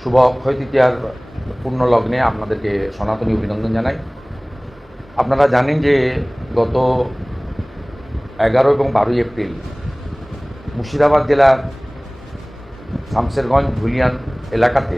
শুভ অক্ষয় তৃতীয়ার পূর্ণ লগ্নে আপনাদেরকে সনাতনী অভিনন্দন জানাই। আপনারা জানেন যে গত এগারো এবং বারোই এপ্রিল মুর্শিদাবাদ জেলার শামসেরগঞ্জ ভুলিয়ান এলাকাতে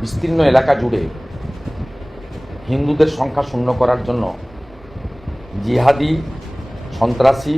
বিস্তীর্ণ এলাকা জুড়ে হিন্দুদের সংখ্যা শূন্য করার জন্য জিহাদি, সন্ত্রাসী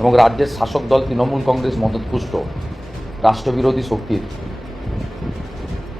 এবং রাজ্যের শাসক দল তৃণমূল কংগ্রেস মদতপুষ্ট রাষ্ট্রবিরোধী শক্তির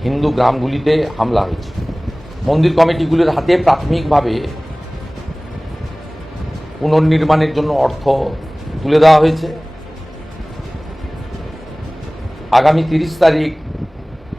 হিন্দু গ্রামগুলিতে হামলা হয়েছে। মন্দির কমিটিগুলির হাতে প্রাথমিকভাবে পুনর্নির্মাণের জন্য অর্থ তুলে দেওয়া হয়েছে। আগামী তিরিশ তারিখ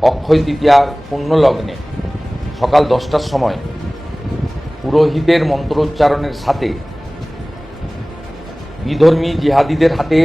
অক্ষয় তৃতীয়ার পুণ্যলগ্নে সকাল দশটার সময় পুরোহিতের মন্ত্রোচ্চারণের সাথে বিধর্মী জিহাদিদের হাতে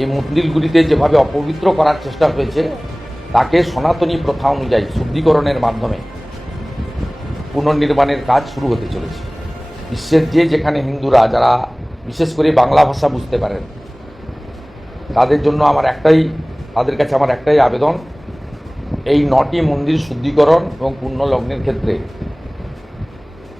এই মন্দিরগুলিতে যেভাবে অপবিত্র করার চেষ্টা হয়েছে, তাকে সনাতনী প্রথা অনুযায়ী শুদ্ধিকরণের মাধ্যমে পুনর্নির্মাণের কাজ শুরু হতে চলেছে। বিশ্বের যে যেখানে হিন্দুরা, যারা বিশেষ করে বাংলা ভাষা বুঝতে পারেন, তাদের জন্য আমার একটাই, তাদের কাছে আমার একটাই আবেদন, এই নটি মন্দির শুদ্ধিকরণ এবং পুণ্যলগ্নের ক্ষেত্রে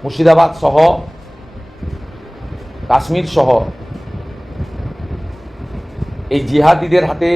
মুর্শিদাবাদ সহ, কাশ্মীর সহ এই জিহাদিদের হাতে,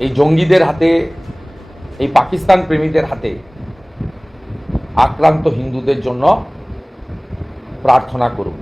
এই জঙ্গিদের হাতে, এই পাকিস্তান প্রেমীদের হাতে আক্রান্ত হিন্দুদের জন্য প্রার্থনা করুন।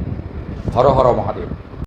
হর হর মহাদেব।